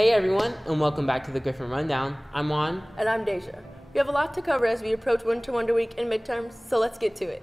Hey everyone, and welcome back to the Gryphon Rundown. I'm Juan. And I'm Deja. We have a lot to cover as we approach Winter Wonder Week and midterms, so let's get to it.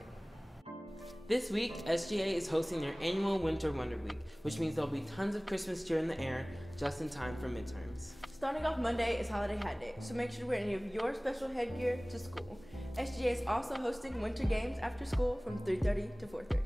This week, SGA is hosting their annual Winter Wonder Week, which means there'll be tons of Christmas cheer in the air just in time for midterms. Starting off Monday is Holiday Hat Day, so make sure to wear any of your special headgear to school. SGA is also hosting winter games after school from 3.30 to 4.30.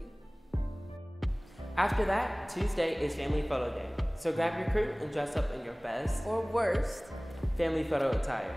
After that, Tuesday is Family Photo Day, so grab your crew and dress up in your best Or worst, family photo attire.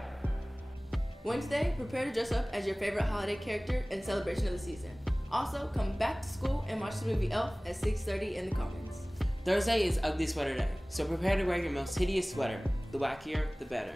Wednesday, prepare to dress up as your favorite holiday character in celebration of the season. Also, come back to school and watch the movie Elf at 6.30 in the Commons. Thursday is Ugly Sweater Day, so prepare to wear your most hideous sweater. The wackier, the better.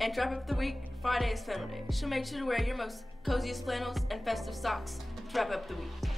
And to wrap up the week, Friday is Flannel Day, so make sure to wear your most coziest flannels and festive socks to wrap up the week.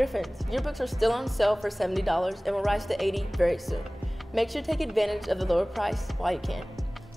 Gryphons, your books are still on sale for $70 and will rise to $80 very soon. Make sure to take advantage of the lower price while you can.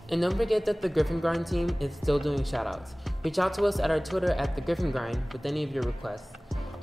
And don't forget that the Gryphon Grind team is still doing shoutouts. Reach out to us at our Twitter at the Gryphon Grind with any of your requests.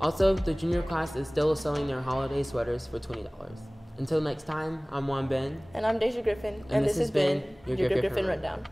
Also, the junior class is still selling their holiday sweaters for $20. Until next time, I'm Juan Ben. And I'm Deja Griffin, and, this, has been, your Gryphon, Rundown.